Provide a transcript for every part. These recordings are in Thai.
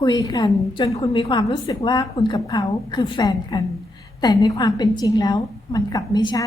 คุยกันจนคุณมีความรู้สึกว่าคุณกับเขาคือแฟนกัน แต่ในความเป็นจริงแล้วมันกลับไม่ใช่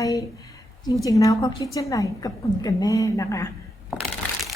จริง ๆ แล้วเขาคิดเช่นไรกับคุณกันแน่นะคะ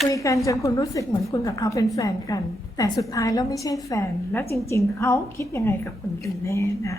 คุยกันจนคุณรู้สึกเหมือนคุณกับเขาเป็นแฟนกัน แต่สุดท้ายแล้วไม่ใช่แฟน แล้วจริง ๆเขาคิดยังไงกับคุณกันแน่นะ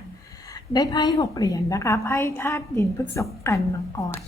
ได้ไพ่หกเหรียญนะคะไพ่ธาตุดินพฤกษภกันมังกร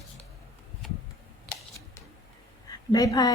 ได้ไพ่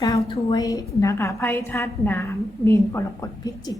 เก้าถ้วยนะคะไพ่ธาตุน้ำมีนกรกฎพิจิก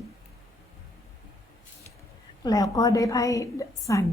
แล้วก็ได้ไพ่สัน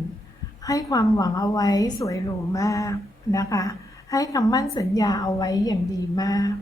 ให้ความหวังเอาไว้สวยหรูมากนะคะ ให้คำมั่นสัญญาเอาไว้อย่างดีมาก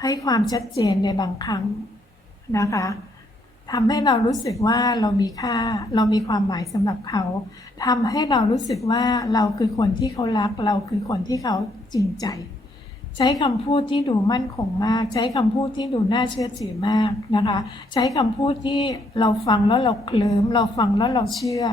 ให้ความชัดเจนในบางครั้งนะคะทำให้เรารู้สึกว่าเรามีค่า เรามีความหมายสำหรับเขาทำให้เรารู้สึกว่าเราคือคนที่เขารัก เราคือคนที่เขาจริงใจ ใช้คำพูดที่ดูมั่นคงมาก ใช้คำพูดที่ดูน่าเชื่อถือมากนะคะ ใช้คำพูดที่เราฟังแล้วเราเคลิ้มเราฟังแล้วเราเชื่อ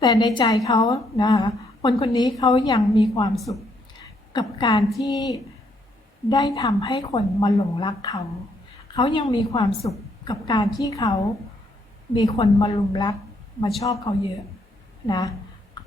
แต่ในใจเขานะคะคนคนนี้เขายังมีความสุขกับการที่ได้ทำให้คนมาหลงรักเขา เขายังมีความสุขกับการที่เขามีคนมาลุมรักมาชอบเขาเยอะนะ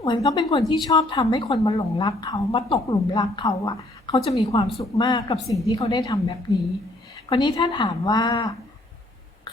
เหมือนเขาเป็นคนที่ชอบทำให้คนมาหลงรักเขามาตกหลุมรักเขาอะ่ะเขาจะมีความสุขมากกับสิ่งที่เขาได้ทำแบบนี้คราวนี้ถ้าถามว่า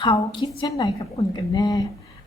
เขาคิดเช่นไหนกับคุณกันแน่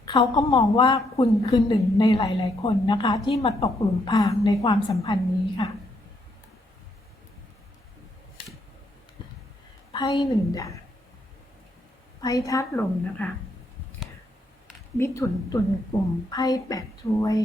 เขาก็มองว่าคุณคือหนึ่งในหลาย ๆ คนนะคะ ที่มาตกหลุมพรางในความสัมพันธ์นี้ค่ะไพ่หนึ่งดาบไพ่ธาตุลมนะคะ มิถุนตุลกลุ่มไพ่แปดถ้วย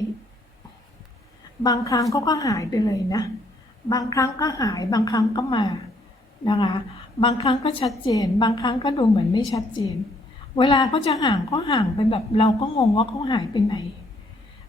บางครั้งเขาก็หายไปเลยนะ บางครั้งก็หาย บางครั้งก็มานะคะ บางครั้งก็ชัดเจน บางครั้งก็ดูเหมือนไม่ชัดเจน เวลาเขาจะห่างก็ห่างไปแบบเราก็งงว่าเขาหายไปไหน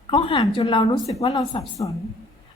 เขาห่างจนเรารู้สึกว่าเราสับสน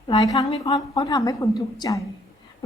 หลายครั้งที่เขาเขาทำให้คุณทุกข์ใจ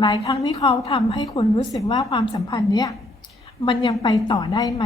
หลายครั้งที่เขาทำให้คุณรู้สึกว่าความสัมพันธ์เนี้ยมันยังไปต่อได้ไหม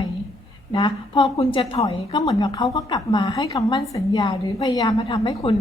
นะพอคุณจะถอยก็เหมือนกับเขาก็กลับมาให้คำมั่นสัญญา หรือพยายามมาทำให้คุณ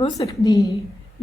รู้สึกดี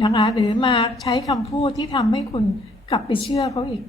นะคะหรือมาใช้คำพูดที่ทำให้คุณกลับไปเชื่อเขาอีก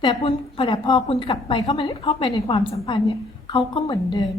แต่คุณแต่พอคุณกลับไปเข้าไปเข้าไปในความสัมพันธ์เนี่ยเขาก็เหมือนเดิม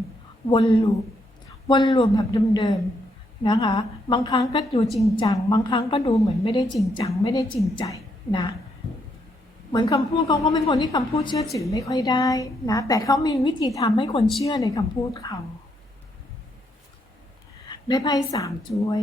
วนลูปวนลูปแบบเดิมๆนะคะ บางครั้งก็ดูจริงจัง บางครั้งก็ดูเหมือนไม่ได้จริงจัง ไม่ได้จริงใจนะ มือนคำพูดเขาก็เป็นคนที่คำพูดเชื่อถือไม่ค่อยได้นะ แต่เขามีวิธีทำให้คนเชื่อในคำพูดเขาได้ไพ่สามถ้วย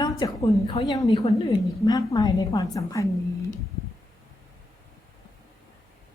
นอกจากคุณเขายังมีคนอื่นอีกมากมายในความสัมพันธ์นี้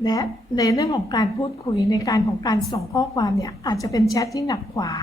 และในเรื่องของการพูดคุยในการของการส่งข้อความเนี่ย อาจจะเป็นแชทที่หนักกว่า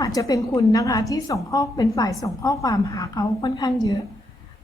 อาจจะเป็นคุณนะคะที่ส่งข้อเป็นฝ่ายส่งข้อความหาเขาค่อนข้างเยอะ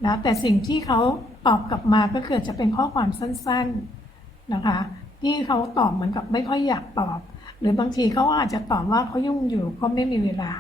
นะแต่สิ่งที่เขา ตอบกลับมาก็คือจะเป็นข้อความสั้นๆนะคะ ที่เขาตอบเหมือนกับไม่ค่อยอยากตอบ หรือบางทีเขาอาจจะตอบว่าเขายุ่งอยู่ก็ไม่มีเวลา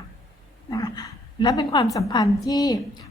นะและเป็นความสัมพันธ์ที่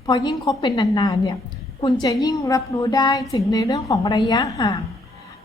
พอยิ่งคบเป็นนานๆเนี่ยคุณจะยิ่งรับรู้ได้ถึงในเรื่องของระยะห่าง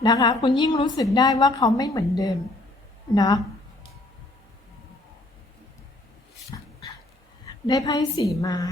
นะคะ คุณยิ่งรู้สึกได้ว่าเขาไม่เหมือนเดิมนะได้ไพ่สี่ไม้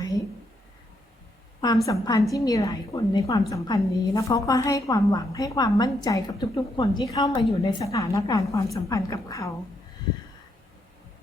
ความสัมพันธ์ที่มีหลายคนในความสัมพันธ์นี้ แล้วเขาก็ให้ความหวังให้ความมั่นใจกับทุกๆ คนที่เข้ามาอยู่ในสถานการณ์ความสัมพันธ์กับเขา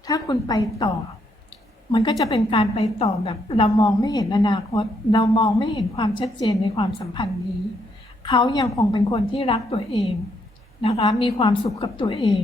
ถ้าคุณไปต่อ มันก็จะเป็นการไปต่อแบบเรามองไม่เห็นอนาคต เรามองไม่เห็นความชัดเจนในความสัมพันธ์นี้ เขายังคงเป็นคนที่รักตัวเองนะคะมีความสุขกับตัวเอง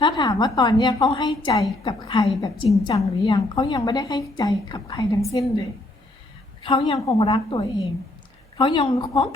ถ้าถามว่าตอนนี้เขาให้ใจกับใครแบบจริงจังหรือยังเขายังไม่ได้ให้ใจกับใครทั้งสิ้นเลย เขายังคงรักตัวเอง เขายัง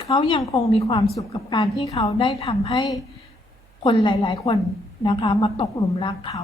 เขายังคงมีความสุขกับการที่เขาได้ทำให้คนหลาย ๆ คนนะคะ มาตกหลุมรักเขา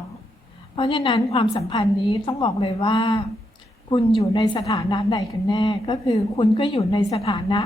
เพราะฉะนั้นความสัมพันธ์นี้ต้องบอกเลยว่า คุณอยู่ในสถานะใดกันแน่ ก็คือคุณก็อยู่ในสถานะ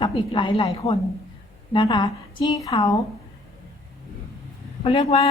กับอีกหลายๆคนนะคะ ที่เขาเขาเรียกว่า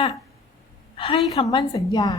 ให้คำมั่นสัญญา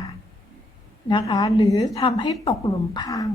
นะคะ หรือทำให้ตกหลุมพราง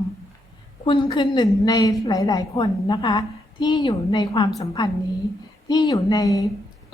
คุณคือหนึ่งในหลาย ๆ คนนะคะ ที่อยู่ในความสัมพันธ์นี้ ที่อยู่ใน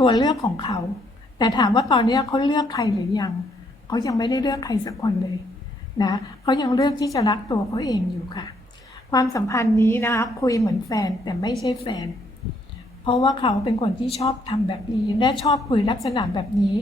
ตัวเลือกของเขา แต่ถามว่าตอนนี้เขาเลือกใครหรือยังเขายังไม่ได้เลือกใครสักคนเลยนะเขายังเลือกที่จะรักตัวเขาเองอยู่ค่ะ ความสัมพันธ์นี้นะคะคุยเหมือนแฟนแต่ไม่ใช่แฟน เพราะว่าเขาเป็นคนที่ชอบทำแบบนี้ และชอบคุยลักษณะแบบนี้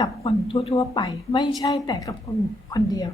กับคนทั่ว ๆ ไป ไม่ใช่แต่กับคนคนเดียว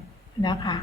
นะคะ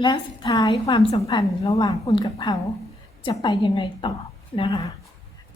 และสุดท้ายความสัมพันธ์ระหว่างคุณกับเขาจะไปยังไงต่อนะคะ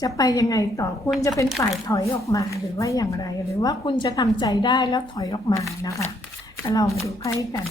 จะไปยังไงต่อคุณจะเป็นฝ่ายถอยออกมาหรือว่าอย่างไร หรือว่าคุณจะทำใจได้แล้วถอยออกมานะคะเรามาดูไพ่กัน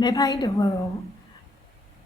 ในไพ่ The World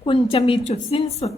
คุณจะมีจุดสิ้นสุด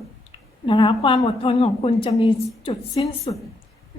นะคะความอดทนของคุณจะมีจุดสิ้นสุด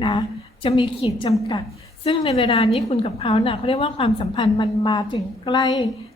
นะจะมีขีดจำกัด ซึ่งในเวลานี้คุณกับเขาเนะ่ะเขาเรียกว่าความสัมพันธ์มันมาถึงใกล้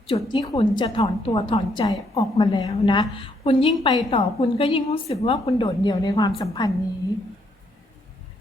จุดที่คุณจะถอนตัวถอนใจออกมาแล้วนะ คุณยิ่งไปต่อคุณก็ยิ่งรู้สึกว่าคุณโดดเดี่ยวในความสัมพันธ์นี้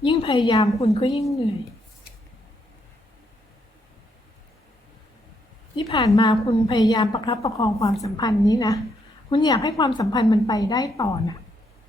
ยิ่งพยายามคุณก็ยิ่งเหนื่อย ที่ผ่านมาคุณพยายามประคับประคองความสัมพันธ์นี้นะ คุณอยากให้ความสัมพันธ์มันไปได้ต่อนะ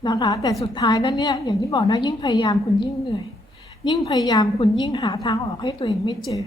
นะคะ แต่สุดท้ายแล้วเนี่ยอย่างที่บอกนะยิ่งพยายามคุณยิ่งเหนื่อย ยิ่งพยายามคุณยิ่งหาทางออกให้ตัวเองไม่เจอ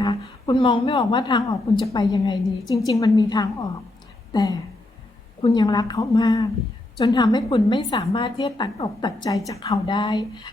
นะคุณมองไม่ออกว่าทางออกคุณจะไปยังไงดี จริง ๆ มันมีทางออก แต่คุณยังรักเขามาก จนทำให้คุณไม่สามารถที่จะตัดออกตัดใจจากเขาได้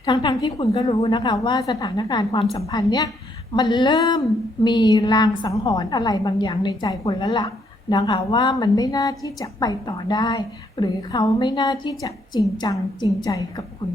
ทั้งๆทที่คุณก็รู้นะคะว่าสถานการณ์ความสัมพันธ์เนี่ยมันเริ่มมีลางสังหรณ์อะไรบางอย่างในใจคุณแล้วล่ะนะคะว่ามันไม่น่าที่จะไปต่อได้ หรือเขาไม่น่าที่จะจริงจังจริงใจกับคุณ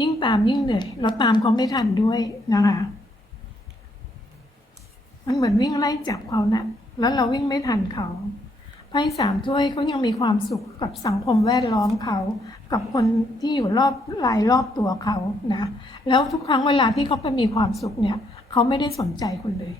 ยิ่งตามยิ่งเหนื่อยเราตามเขาไม่ทันด้วยนะคะ มันเหมือนวิ่งไล่จับเขานะแล้วเราวิ่งไม่ทันเขาไพ่สามถ้วยเขายังมีความสุขกับสังคมแวดล้อมเขา กับคนที่อยู่รอบรายรอบตัวเขานะ แล้วทุกครั้งเวลาที่เขาไปมีความสุขเนี่ยเขาไม่ได้สนใจคุณเลย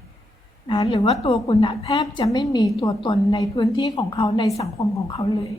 นะหรือว่าตัวคุณอะแทบจะไม่มีตัวตนในพื้นที่ของเขาในสังคมของเขาเลย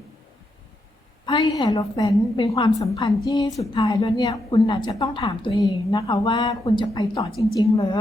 ไพ่แฮร์โรแฟนเป็นความสัมพันธ์ที่สุดท้ายแล้วเนี่ย คุณอาจจะต้องถามตัวเองนะคะว่าคุณจะไปต่อจริงๆเหรอ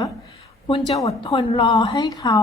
คุณจะอดทนรอให้เขา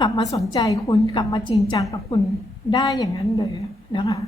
กลับมาสนใจคุณกลับมาจริงจังกับคุณได้อย่างนั้นเลยนะคะ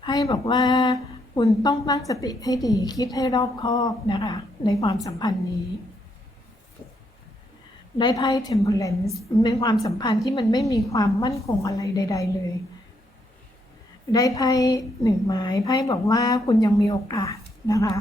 ไพ่บอกว่าคุณต้องตั้งสติให้ดีคิดให้รอบคอบนะคะ ในความสัมพันธ์นี้ ได้ไพ่ temperance มันเป็นความสัมพันธ์ที่มันไม่มีความมั่นคงอะไรใด ๆ เลย ได้ไพ่หนึ่งไม้ไพ่บอกว่าคุณยังมีโอกาสนะคะ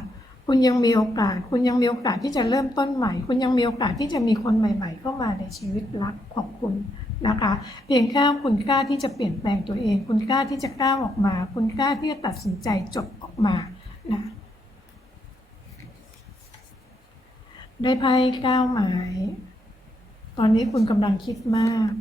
คุณยังมีโอกาส คุณยังมีโอกาสที่จะเริ่มต้นใหม่ คุณยังมีโอกาสที่จะมีคนใหม่ๆ เข้ามาในชีวิตรักของคุณนะคะ เพียงแค่คุณกล้าที่จะเปลี่ยนแปลงตัวเอง คุณกล้าที่จะก้าวออกมา คุณกล้าที่จะตัดสินใจจบออกมานะได้ไพ่เก้าไม้ตอนนี้คุณกำลังคิดมาก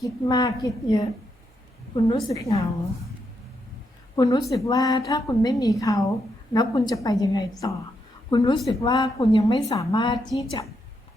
คิดมากคิดเยอะ คุณรู้สึกเหงา คุณรู้สึกว่าถ้าคุณไม่มีเขา แล้วคุณจะไปยังไงต่อ คุณรู้สึกว่าคุณยังไม่สามารถที่จะ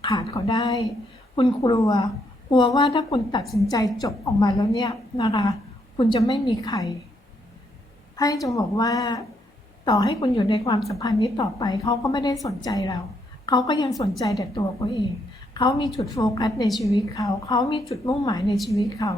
ขาดเขาได้ คุณกลัว กลัวว่าถ้าคุณตัดสินใจจบออกมาแล้วเนี่ยนะคะ คุณจะไม่มีใครไพ่จงบอกว่า ต่อให้คุณอยู่ในความสัมพันธ์นี้ต่อไป เขาก็ไม่ได้สนใจเรา เขาก็ยังสนใจแต่ตัวเขาเอง เขามีจุดโฟกัสในชีวิตเขา เขามีจุดมุ่งหมายในชีวิตเขา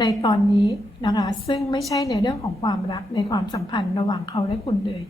ในตอนนี้นะคะ ซึ่งไม่ใช่ในเรื่องของความรักในความสัมพันธ์ระหว่างเขาและคุณเลย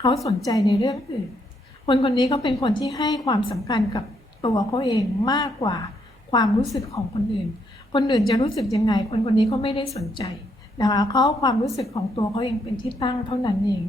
เขาสนใจในเรื่องอื่น คนคนนี้ก็เป็นคนที่ให้ความสำคัญกับตัวเขาเองมากกว่าความรู้สึกของคนอื่น คนอื่นจะรู้สึกยังไง คนคนนี้เขาไม่ได้สนใจนะคะเขาความรู้สึกของตัวเขาเองเป็นที่ตั้งเท่านั้นเอง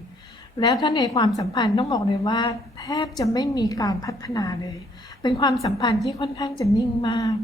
แล้วถ้าในความสัมพันธ์ต้องบอกเลยว่าแทบจะไม่มีการพัฒนาเลย เป็นความสัมพันธ์ที่ค่อนข้างจะนิ่งมาก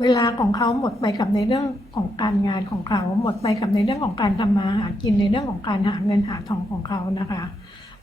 เวลาของเขาหมดไปกับในเรื่องของการงานของเขาหมดไปกับในเรื่องของการทำมาหากินในเรื่องของการหาเงินหาทองของเขานะคะ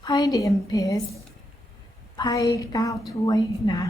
ไพ่เดมเพสไพ่เก้าถ้วยนะ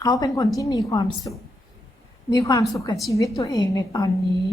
เขาเป็นคนที่มีความสุข มีความสุขกับชีวิตตัวเองในตอนนี้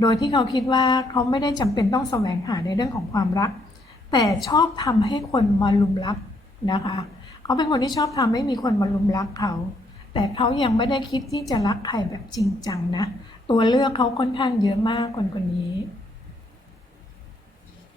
โดยที่เขาคิดว่าเขาไม่ได้จำเป็นต้องแสวงหาในเรื่องของความรัก แต่ชอบทำให้คนมาลุมรักนะคะ เขาเป็นคนที่ชอบทำให้มีคนมาลุมรักเขา แต่เขายังไม่ได้คิดที่จะรักใครแบบจริงจังนะ ตัวเลือกเขาค่อนข้างเยอะมากคนคนนี้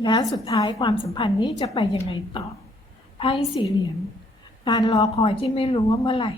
แล้วสุดท้ายความสัมพันธ์นี้จะไปยังไงต่อ ไพ่สี่เหรียญการรอคอยที่ไม่รู้ว่าเมื่อไหร่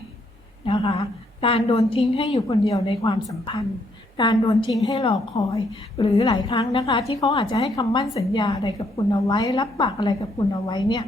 นะคะ การโดนทิ้งให้อยู่คนเดียวในความสัมพันธ์ การโดนทิ้งให้รอคอย หรือหลายครั้งนะคะ ที่เขาอาจจะให้คำมั่นสัญญาอะไรกับคุณเอาไว้ รับปากอะไรกับคุณเอาไว้เนี่ย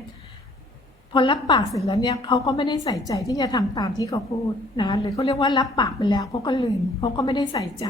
พอรับปากเสร็จแล้วเนี่ยเขาก็ไม่ได้ใส่ใจที่จะทำตามที่เขาพูดนะหรือเขาเรียกว่ารับปากไปแล้วเขาก็ลืมเขาก็ไม่ได้ใส่ใจ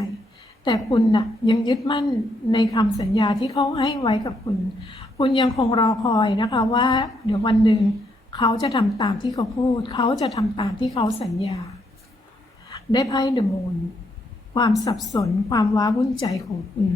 แต่คุณนะ่ะยังยึดมั่นในคำสัญญาที่เขาให้ไว้กับคุณ คุณยังคงรอคอยนะคะว่าเดี๋ยววันหนึ่งเขาจะทำตามที่เขาพูด เขาจะทำตามที่เขาสัญญา ได้ไพ่เดอะมูนความสับสน ความว้าวุ่นใจของคุณ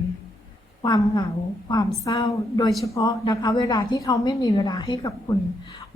ความเหงา ความเศร้า โดยเฉพาะนะคะ เวลาที่เขาไม่มีเวลาให้กับคุณ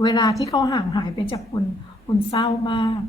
เวลาที่เขาห่างหายไปจากคุณ คุณเศร้ามาก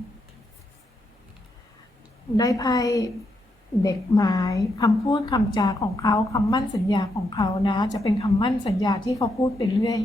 ได้ไพ่เด็กไม้คำพูดคำจาของเขาคำมั่นสัญญาของเขานะ จะเป็นคำมั่นสัญญาที่เขาพูดไปเรื่อย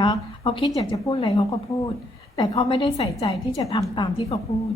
นะเขาคิดอยากจะพูดอะไรเขาก็พูด แต่เขาไม่ได้ใส่ใจที่จะทำตามที่เขาพูด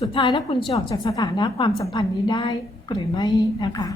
สุดท้ายถ้าคุณจะออกจากสถานะความสัมพันธ์นี้ได้หรือไม่นะคะ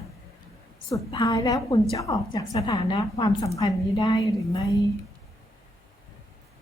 สุดท้ายแล้วคุณจะออกจากสถานะความสัมพันธ์นี้ได้หรือไม่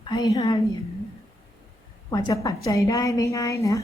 ไพ่ห้าเหรียญกว่าจะตัดใจได้ไม่ง่ายนะ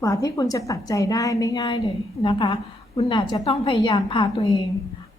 กว่าที่คุณจะตัดใจได้ไม่ง่ายเลยนะคะ คุณอาจจะต้องพยายามพาตัวเอง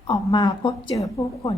ออกมาพบเจอผู้คน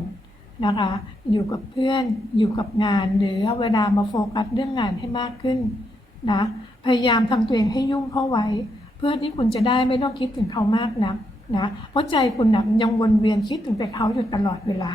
นะคะ อยู่กับเพื่อน อยู่กับงาน หรือเอาเวลามาโฟกัสเรื่องงานให้มากขึ้น นะ พยายามทำตัวเองให้ยุ่งเข้าไว้ เพื่อที่คุณจะได้ไม่ต้องคิดถึงเขามากนักนะ เพราะใจคุณนะยังวนเวียนคิดถึงแต่เขาอยู่ตลอดเวลา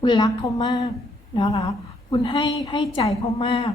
คุณรักเขามากนะคะ คุณให้ให้ใจเขามาก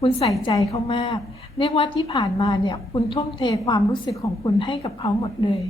คุณใส่ใจเขามาก เรียกว่าที่ผ่านมาเนี่ยคุณทุ่มเทความรู้สึกของคุณให้กับเขาหมดเลย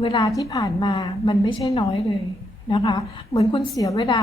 เวลาที่ผ่านมามันไม่ใช่น้อยเลยนะคะ เหมือนคุณเสียเวลา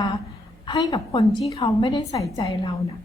ให้กับคนที่เขาไม่ได้ใส่ใจเรานะ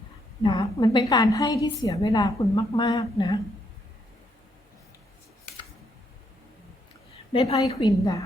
นะ มันเป็นการให้ที่เสียเวลาคุณมาก ๆ นะ ได้ไพ่ควินดา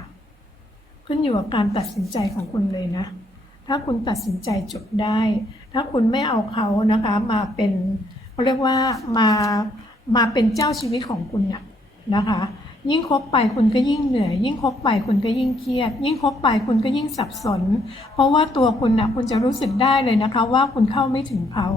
ขึ้นอยู่กับการตัดสินใจของคุณเลยนะ ถ้าคุณตัดสินใจจบได้ ถ้าคุณไม่เอาเขานะคะ มาเป็นเขาเรียกว่ามามาเป็นเจ้าชีวิตของคุณเนี่ยนะคะ ยิ่งคบไปคุณก็ยิ่งเหนื่อย ยิ่งคบไปคุณก็ยิ่งเครียด ยิ่งคบไปคุณก็ยิ่งสับสน เพราะว่าตัวคุณนะคุณจะรู้สึกได้เลยนะคะ ว่าคุณเข้าไม่ถึงเขา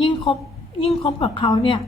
ยิ่งคบยิ่งคบกับเขาเนี่ย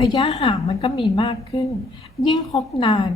ระยะห่างมันก็มีมากขึ้น ยิ่งคบนาน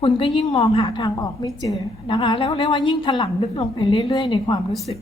คุณก็ยิ่งมองหาทางออกไม่เจอนะคะ แล้วเรียกว่ายิ่งถลำลึกลงไปเรื่อย ๆ ในความรู้สึก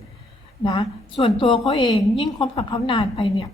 นะส่วนตัวเขาเองยิ่งคบกับเขานานไปเนี่ย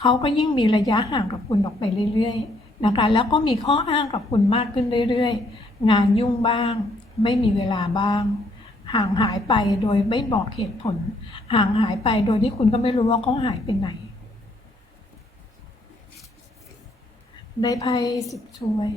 เขาก็ยิ่งมีระยะห่างกับคุณออกไปเรื่อย ๆ นะคะแล้วก็มีข้ออ้างกับคุณมากขึ้นเรื่อยๆ งานยุ่งบ้าง ไม่มีเวลาบ้าง ห่างหายไปโดยไม่บอกเหตุผล ห่างหายไปโดยที่คุณก็ไม่รู้ว่าเขาหายไปไหน ได้ไพ่สิบถ้วย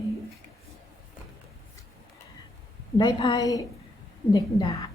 ได้ไพ่เด็กดาบ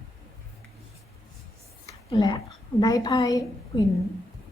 และได้ไพ่ควิน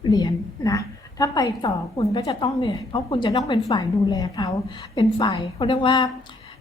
เหรียญนนะ ถ้าไปต่อคุณก็จะต้องเหนื่อย เพราะคุณจะต้องเป็นฝ่ายดูแลเขา เป็นฝ่ายเขาเรียกว่า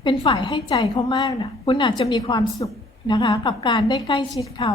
เป็นฝ่ายให้ใจเขามากนะคุณอาจจะมีความสุขนะคะ กับการได้ใกล้ชิดเขา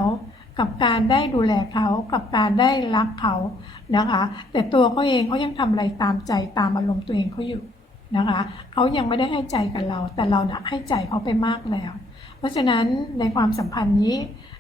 กับการได้ดูแลเขากับการได้รักเขานะคะ แต่ตัวเขาเองเขายังทำอะไรตามใจตามอารมณ์ตัวเองเขาอยู่นะคะเขายังไม่ได้ให้ใจกับเรา แต่เรานะให้ใจเขาไปมากแล้ว เพราะฉะนั้นในความสัมพันธ์นี้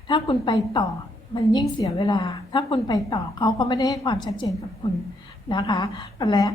ถ้าคุณไปต่อ มันยิ่งเสียเวลา ถ้าคุณไปต่อเขาก็ไม่ได้ให้ความชัดเจนกับคุณนะคะ และ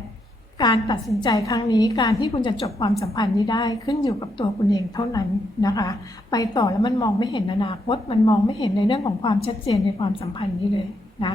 การตัดสินใจครั้งนี้การที่คุณจะจบความสัมพันธ์นี้ได้ขึ้นอยู่กับตัวคุณเองเท่านั้นนะคะ ไปต่อแล้วมันมองไม่เห็นอนาคตมันมองไม่เห็นในเรื่องของความชัดเจนในความสัมพันธ์นี้เลยนะ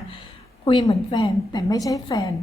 คุยเหมือนแฟนแต่ไม่ใช่แฟน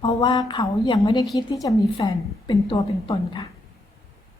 เพราะว่าเขายังไม่ได้คิดที่จะมีแฟนเป็นตัวเป็นตนค่ะ